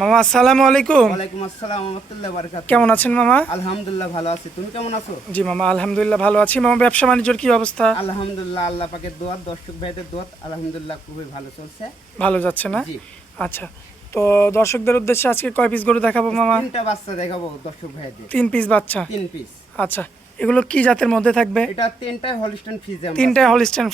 মামা আসসালামু আলাইকুম। ওয়ালাইকুম আসসালাম রহমতুল্লাহ বারকাত কেমন আছেন মামা? আলহামদুলিল্লাহ ভালো আছি। তুমি কেমন আছো? জি মামা আলহামদুলিল্লাহ ভালো আছি। মামা ব্যবসা বাণিজ্যর কি অবস্থা? আলহামদুলিল্লাহ আল্লাহ পাকের দোয়াত দর্শক ভাইদের দোয়াত আলহামদুলিল্লাহ খুবই ভালো চলছে। ভালো যাচ্ছে না? জি। আচ্ছা তো দর্শকদের উদ্দেশ্যে আজকে কয় পিস গরু দেখাবো মামা? তিনটা বাচ্চা দেখাবো দর্শক ভাইদের। তিন পিস বাচ্চা? তিন পিস আচ্ছা এগুলো কি জাতের মধ্যে থাকবে? এটা তিনটাই হলিস্টন ফিজিয়াম তিনটায় হলিস্টান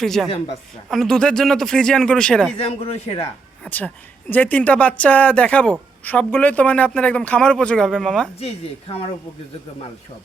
ফ্রিজিয়ান ফিজিয়াম বাচ্চা। মানে দুধের জন্য তো ফ্রিজিয়ান গরু সেরা? ফিজিয়ামগুলো সেরা। আচ্ছা যে তিনটা বাচ্চা দেখাবো সবগুলোই তো মানে আপনার একদম খামার উপযোগী হবে মামা? জি জি খামার উপযোগ্য মাল সব।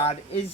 আর এই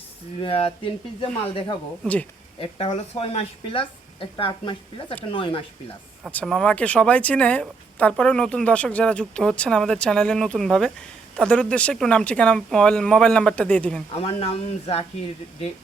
তিন পিস যে মাল দেখাবো জি। একটা হলো ছয় মাস প্লাস একটা আট মাস প্লাস একটা নয় মাস প্লাস আচ্ছা মামাকে সবাই চিনে তারপরেও নতুন দর্শক যারা যুক্ত হচ্ছেন আমাদের চ্যানেলে নতুনভাবে তাদের উদ্দেশ্যে একটু নাম ঠিকানা মোবাইল মোবাইল নাম্বারটা দিয়ে দিবেন। আমার নাম জাকির ডে-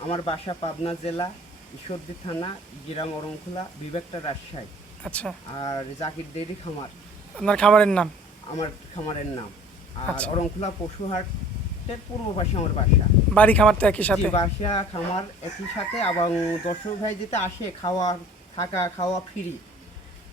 আমার বাসা পাবনা জেলা ঈশ্বরদী থানা গ্রাম অরংখোলা বিবেকটা রাজশাহী। আচ্ছা। আর জাকির ডেরি খামার। আপনার খামারের নাম? আমার খামারের নাম। আর আচ্ছা। অরংখোলা পশুহাটের পূর্ব পাশে আমার বাসা। বাড়ি খামার তো একই সাথে? বাসা খামার একই সাথে এবং দর্শক ভাই যেতে আসে খাওয়া থাকা খাওয়া ফ্রি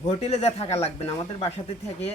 হোটেলে যা থাকা লাগবে না আমাদের বাসাতে থেকে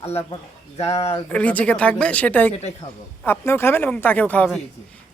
আল্লাহ পাক যা রিজিকে থাকবে সেটাই- সেটাই খাব। আপনিও খাবেন এবং তাকেও খাওয়াবেন।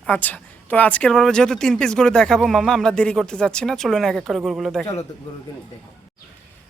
আচ্ছা তো আজকের পর্বে যেহেতু তিন পিস গরু দেখাবো মামা আমরা দেরি করতে যাচ্ছি না চলুন এক এক করে গরুগুলো দেখা চলো গরুকে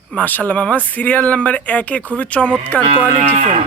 দেখো মার্শাল্লাহ মামা সিরিয়াল নাম্বার একে খুবই চমৎকার কোয়ালিটি ফোন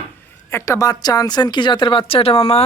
একটা বাচ্চা আনছেন কি জাতের বাচ্চা এটা মামা?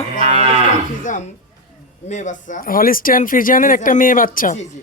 হলিস্টিয়ান ফ্রিজিয়ানের একটা মেয়ে বাচ্চা। জি জি।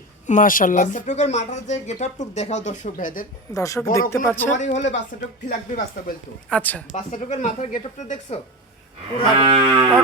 বাচ্চাটুকের মাথার যে গেটআপ টুক দেখাও দর্শক ভাইদের। দর্শক দেখতে কোনো পাচ্ছেন? খামারি হলে বাচ্চাটুক ফিলাকবি বাচ্চা বলতো। আচ্ছা। বাচ্চাটুকের মাথার গেটআপটা দেখছ?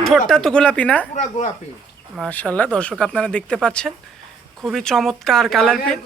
ঠোঁটটা তো গোলাপি না? পুরা গোলাপি। মার্শাল্লাহ দর্শক আপনারা দেখতে পাচ্ছেন। খুবই চমৎকার কালার প্রিন্ট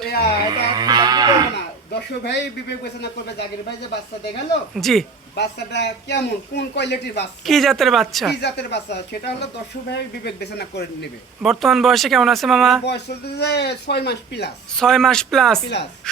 দর্শক ভাই বিবেক বিবেচনা করবে জাগির ভাই যে বাচ্চা দেখাল জি। বাচ্চাটা কেমন? কোন কোয়ালিটির বাচ্চা? কি জাতের বাচ্চা? কি জাতের বাচ্চা? সেটা হলো দর্শক ভাই বিবেক বিবেচনা করে নেবে। বর্তমান বয়সে কেমন আছে মামা? বয়স চলতে যে ছয় মাস প্লাস ছয় মাস প্লাস।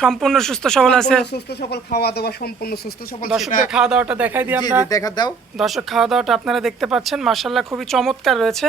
সম্পূর্ণ সুস্থ সবল আছে? সুস্থ সবল খাওয়া দাওয়া সম্পূর্ণ সুস্থ সবল দর্শকদের খাওয়া দাওয়াটা দেখাই দিই আমরা। দেখা দাও। দর্শক খাওয়া দাওয়াটা আপনারা দেখতে পাচ্ছেন মার্শাল্লাহ খুবই চমৎকার রয়েছে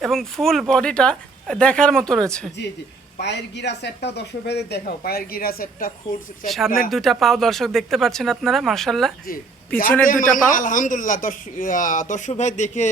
এবং ফুল বডিটা দেখার মতো রয়েছে। জি জি। পায়ের গিরা সেটটা দর্শক ভাইদের দেখাও। পায়ের গিরা সেটটা সামনের দুইটা পাও দর্শক দেখতে পাচ্ছেন আপনারা জি। পিছনের মানে পাও? আলহামদুলিল্লাহ দর্শক ভাই দেখে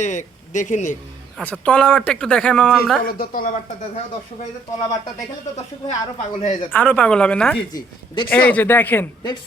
দেখে নিক। আচ্ছা তলাবারটা একটু দেখাই মামা আমরা। তলাবারটা দেখাও। দর্শক ভাইদের তলাবারটা দেখলে তো দর্শক ভাই আরও পাগল হয়ে যাচ্ছে। আরও পাগল হবে না? জি জি। দেখছ? এই যে দেখেন। দেখছ?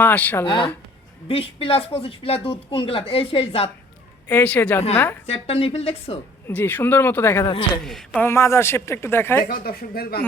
মার্শাল্লাহ হ্যাঁ? 20 প্লাস 25 প্লাস দুধ কোন গেলাত? এই সেই জাত। এই সেই জাত না? হ্যাঁ চারটা নিপিল দেখছ? জি সুন্দর মতো দেখা যাচ্ছে। আমার মাজার শেপটা একটু দেখায়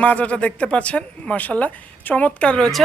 মাজাটা দেখতে পাচ্ছেন মার্শাল্লাহ চমৎকার রয়েছে।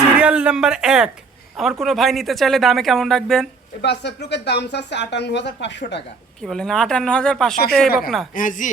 সিরিয়াল নাম্বার এক। আমার কোনো ভাই নিতে চাইলে দামে কেমন রাখবেন? বাচ্চাটুকের দাম চাচ্ছে আটান্ন হাজার পাঁচশো টাকা। কি বলেন আটান্ন হাজার পাঁচশোতে 500 এই বক টাকা। না হ্যাঁ জি।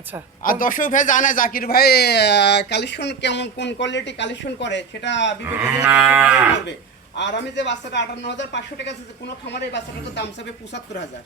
আচ্ছা। আর দর্শক ভাই জানে জাকির ভাই কালেকশন কেমন কোন কোয়ালিটি কালেকশন করে সেটা করবে। আর আমি যে বাচ্চাটা আটান্ন হাজার পাঁচশো টাকা আছে কোনো খামারে বাচ্চাটার দাম চাবে পঁচাত্তর হাজার।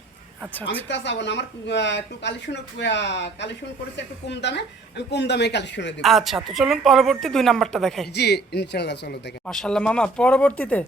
আমি তা চাবো না আমার একটু কালেকশন কালেকশন করেছে একটু কম দামে আমি কম দামে কালেকশনে দেবো। আচ্ছা তো চলুন পরবর্তী দুই নাম্বারটা দেখাই। জি ইনশাল্লাহ চলো দেখে। মার্শাল্লাহ মামা পরবর্তীতে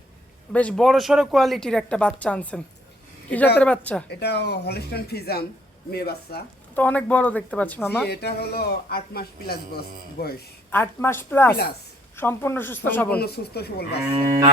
বেশ বড় সড়ো কোয়ালিটির একটা বাচ্চা আনছেন। কি জাতের বাচ্চা? এটা হলিস্টন ফিজাম মেয়ে বাচ্চা। তো অনেক বড় দেখতে পাচ্ছি মামা। এটা হলো আট মাস প্লাস বয়স আট মাস প্লাস সম্পূর্ণ সুস্থ সবল? সম্পূর্ণ সুস্থ সবল বাচ্চা।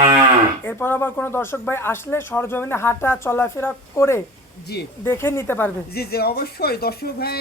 এরপর আবার কোনো দর্শক ভাই আসলে সরজমিনে হাঁটা চলাফেরা করে জি। দেখে নিতে পারবে। জি জি অবশ্যই। দর্শক ভাই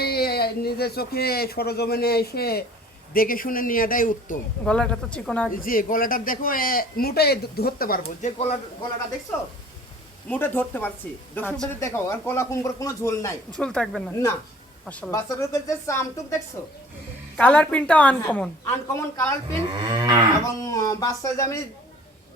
নিজের চোখে সরজমিনে এসে দেখে শুনে নেওয়াটাই উত্তম। গলাটা তো চিকনা জি গলাটা দেখো ধ- ধরতে পারব। যে গলা গলাটা দেখছ? মুঠে ধরতে পারছি। দর্শক ভাই দেখাও আর গলা কুমড়োর কোনো ঝোল নাই। ঝোল থাকবে না। না। বাচ্চাদের যে চামটুক দেখছ? কালার প্রিন্টটাও আনকমন আনকমন কালার পিন এবং বাচ্চা যে আমি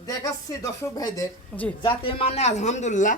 দেখাচ্ছি দর্শক ভাইদের। জি। যাতে মানে আলহামদুলিল্লাহ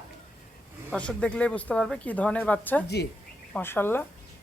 দর্শক দেখলেই বুঝতে পারবে কি ধরনের বাচ্চা। জি। মাশাল্লাহ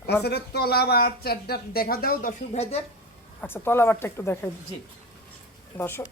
বাচ্চাটার তলা বা চারটা দেখা দাও দর্শক ভাইদের। আচ্ছা তলাবারটা একটু দেখাই জি। দর্শক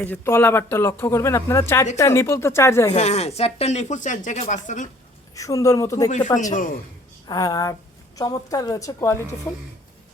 এই যে তলাবারটা লক্ষ্য করবেন আপনারা চারটা নিপল তো চার জায়গায়। হ্যাঁ হ্যাঁ চারটা নিখুঁত চার জায়গায় সুন্দর মতো দেখতে পাচ্ছেন। আর চমৎকার রয়েছে কোয়ালিটি ফুল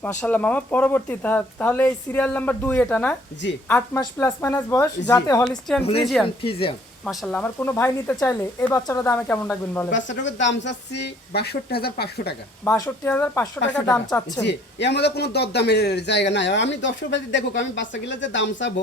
মাশাল্লাহ মামা পরবর্তী তাহলে এই সিরিয়াল নাম্বার দুই এটা না? জি। আট মাস প্লাস মাইনাস বয়স যাতে হলিস্টিয়ান ফ্রিজিয়ান ফিজিয়াম মাশাল্লাহ আমার কোনো ভাই নিতে চাইলে এই বাচ্চাটার দামে কেমন রাখবেন বলেন? বাচ্চাটাকে দাম চাচ্ছি বাষট্টি হাজার পাঁচশো টাকা। বাষট্টি হাজার পাঁচশো টাকা দাম জি এর মধ্যে কোনো দরদামের জায়গা নাই। আমি দর্শক ভাই দেখুক আমি বাচ্চাগুলো যে দাম চাবো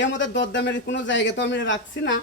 এর মধ্যে দরদামের কোনো জায়গা তো আমি রাখছি না।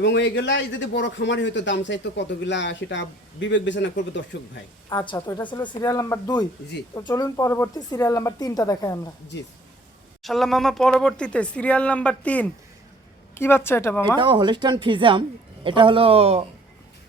এবং এইগুলাই যদি বড় খামারি হয়তো দাম চাইতো কতগুলা সেটা বিবেক বিবেচনা করবে দর্শক ভাই। আচ্ছা তো এটা ছিল সিরিয়াল নাম্বার দুই। জি। তো চলুন পরবর্তী সিরিয়াল নাম্বার তিনটা দেখাই আমরা। জি। মাশাল্লাহ মামা পরবর্তীতে সিরিয়াল নাম্বার তিন। কি বাচ্চা এটা মামা? এটাও হলিস্টান ফিজাম এটা হলো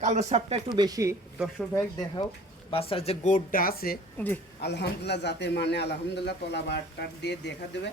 কালো সাপটা একটু বেশি। দর্শক ভাই দেখাও বাচ্চার যে গোডটা আছে জি। আলহামদুলিল্লাহ যাতে মানে আলহামদুলিল্লাহ তলা বারটার দিয়ে দেখা দেবে।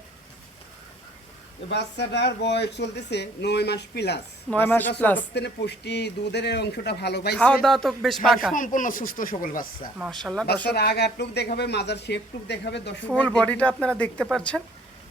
বাচ্চাটার বয়স চলতেছে নয় মাস প্লাস নয় মাস plus। পুষ্টি দুধের অংশটা ভালো পাইছে। খাওয়া দাওয়া তো বেশ আর পাকা। সম্পূর্ণ সুস্থ সবল বাচ্চা। মাশাল্লাহ বাচ্চার আগার টুক দেখাবে মাজার শেপ টুক দেখাবে দর্শক ফুল বডিটা আপনারা দেখতে পাচ্ছেন।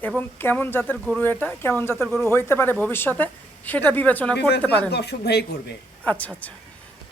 এবং কেমন জাতের গরু এটা কেমন জাতের গরু হইতে পারে ভবিষ্যতে সেটা বিবেচনা করতে পারেন। দর্শক ভাই করবে। আচ্ছা আচ্ছা।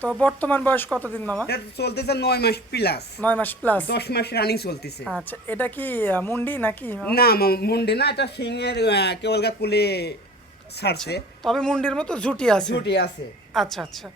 তো বর্তমান বয়স কতদিন মামা? এটা চলতেছে নয় মাস প্লাস নয় মাস প্লাস দশ মাস রানিং চলতেছে। আচ্ছা এটা কি মুন্ডি নাকি না মুন্ডি না এটা সিংয়ের কেবলগা কুলে ছাড়ছে। তবে মুন্ডির মতো ঝুটি আছে। ঝুটি আছে। আচ্ছা আচ্ছা।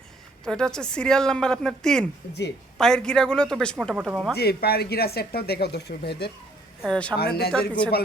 তো এটা হচ্ছে সিরিয়াল নাম্বার আপনার তিন। জি। পায়ের গিরাগুলো তো বেশ মোটা মোটা মামা। জি পায়ের গিরা সেটটাও দেখাও দর্শক ভাইদের। সামনের দুটা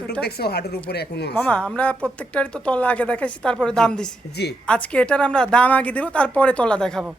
দুটা দেখছ হাঁটুর উপরে এখনও মামা আমরা প্রত্যেকটারই তো তলা আগে দেখাইছি তারপরে দাম দিছি। জি। আজকে এটার আমরা দাম আগে দিব তারপরে তলা দেখাবো।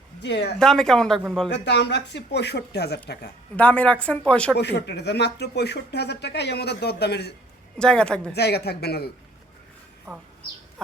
দামে কেমন রাখবেন বলেন? দাম রাখছি পঁয়ষট্টি হাজার টাকা। দামে রাখছেন পঁয়ষট্টি। পঁয়ষট্টি হাজার মাত্র পঁয়ষট্টি হাজার টাকা আমাদের দর দামের জায়গা থাকবে? জায়গা থাকবে না।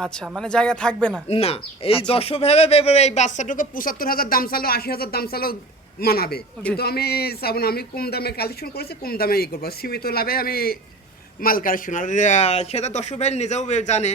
আচ্ছা মানে জায়গা থাকবে না? না এই আচ্ছা। ভেবে ভেবে এই বাচ্চাটাকে পঁচাত্তর হাজার দাম চালো আশি হাজার দাম চালো মানাবে। কিন্তু আমি চাবো না আমি কম দামে কালেকশন করেছি কম দামে ই করব। সীমিত লাভে আমি মাল কালেকশন। আর সেটা দর্শক ভাই নিজেও জানে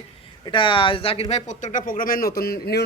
এটা জাকির ভাই প্রত্যেকটা প্রোগ্রামে নতুন নিউ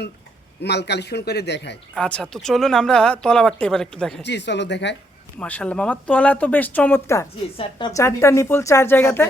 মাল কালেকশন করে দেখায়। আচ্ছা তো চলুন আমরা তলাবারটা এবার একটু দেখাই। জি চলো দেখায় মাশাল্লাহ মামা তলা তো বেশ চমৎকার। চারটা চারটা নিপুল চার জায়গাতে?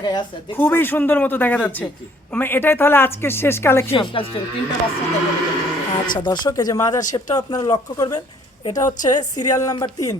খুবই সুন্দর মতো দেখা যাচ্ছে। মানে এটাই তাহলে আজকের শেষ কালেকশন? শেষ কালেকশন তিনটা আচ্ছা দর্শক এই যে মাজার শেপটাও আপনারা লক্ষ্য করবেন। এটা হচ্ছে সিরিয়াল নাম্বার তিন।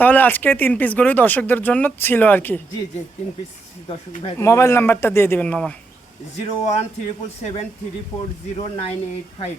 তাহলে আজকে তিন পিস গরুই দর্শকদের জন্য ছিল আর কি। জি জি তিন পিস দর্শক ভাই মোবাইল নাম্বারটা দিয়ে দিবেন মামা। Zero one triple seven three four zero nine eight five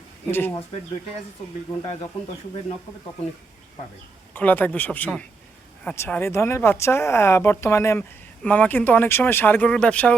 hospital দুইটাই আছে চব্বিশ ঘণ্টা যখন দর্শক ভাই নক করবে তখনই পাবে। খোলা থাকবে সবসময়। আচ্ছা আর এই ধরনের বাচ্চা বর্তমানে মামা কিন্তু অনেক সময় সার গরুর ব্যবসাও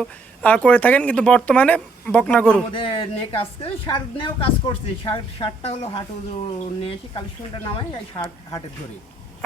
করে থাকেন কিন্তু বর্তমানে বকনা গরু। আমাদের নিয়ে কাজ করে শার্ট নিয়েও কাজ করছি। শার্ট শার্টটা হলো হাটু নিয়ে এসে কালেকশনটা নামাই এই শার্ট হাটে ধরি।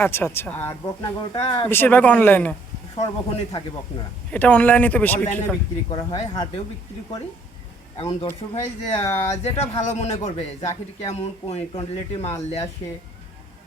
আচ্ছা আচ্ছা। আর বকনা গরুটা বেশিরভাগ অনলাইনে সর্বক্ষণই থাকে বকনা। এটা অনলাইনে তো বেশি বিক্রি করে হয় হাটেও বিক্রি করি। এখন দর্শক ভাই যে যেটা ভালো মনে করবে জাকির কেমন কোয়ান্টিটি মাল নিয়ে আসে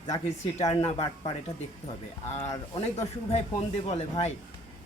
জাকির সিটার না বাট পার এটা দেখতে হবে। আর অনেক দর্শক ভাই ফোন দিয়ে বলে ভাই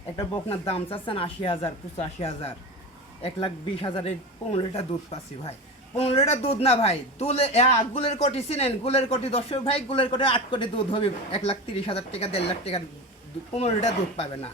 একটা বকনার দাম চাচ্ছেন আশি হাজার পঁচাশি হাজার। এক লাখ বিশ হাজারের পনেরো লিটার দুধ পাচ্ছি ভাই। পনেরো লিটার দুধ না ভাই দুলে গুলের কোটি চিনেন? গুলের কোটি দর্শক ভাই গুলের কোটি আট কোটি দুধ হবে। এক লাখ তিরিশ হাজার টাকা দেড় লাখ টাকার পনেরো লিটার দুধ পাবে না।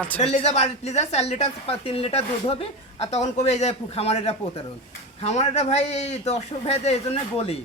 আচ্ছা। দেড় লিটার বারো লিটার চার লিটার তিন লিটার দুধ হবে। আর তখন কবে এই যে খামারেরা প্রতারণ। খামারেরা ভাই দর্শক ভাইদের এই জন্য বলি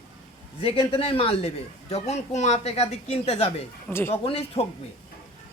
যে কিনতে নেই মাল নেবে। যখন কুমা টেকা দিয়ে কিনতে যাবে তখনই ঠকবে।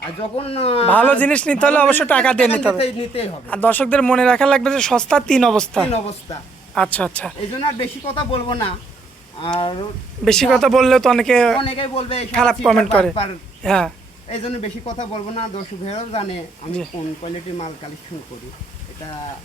আর যখন ভালো জিনিস নিতে হলে ভালো অবশ্য টাকা দিয়ে নিতে হবে। নিতেই- নিতেই হবে। আর দর্শকদের মনে রাখা লাগবে যে সস্তা তিন অবস্থা। তিন অবস্থা। আচ্ছা আচ্ছা। এই জন্য আর বেশি কথা বলব না। আর বেশি কথা বললেও তো অনেকে অনেকেই বলবে খারাপ comment করে। হ্যাঁ। এই জন্য বেশি কথা বলব না। দর্শক ভাইরাও জানে আমি। কোন কোয়ালিটির মাল কালেকশন করি। এটা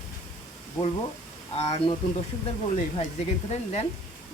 বলব। আর নতুন দর্শকদের বললে ভাই যেখান থেকে নেন।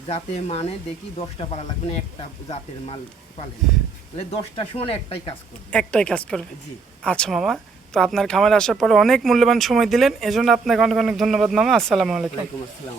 যাতে মানে দেখি দশটা পালা লাগবে না একটা জাতের মাল পালেন। তাহলে দশটার সময় একটাই কাজ করবে একটাই কাজ করবে জি। আচ্ছা মামা তো আপনার খামারে আসার পরে অনেক মূল্যবান সময় দিলেন এজন্য আপনাকে অনেক অনেক ধন্যবাদ মামা। আসসালামু আলাইকুম। আসসালাম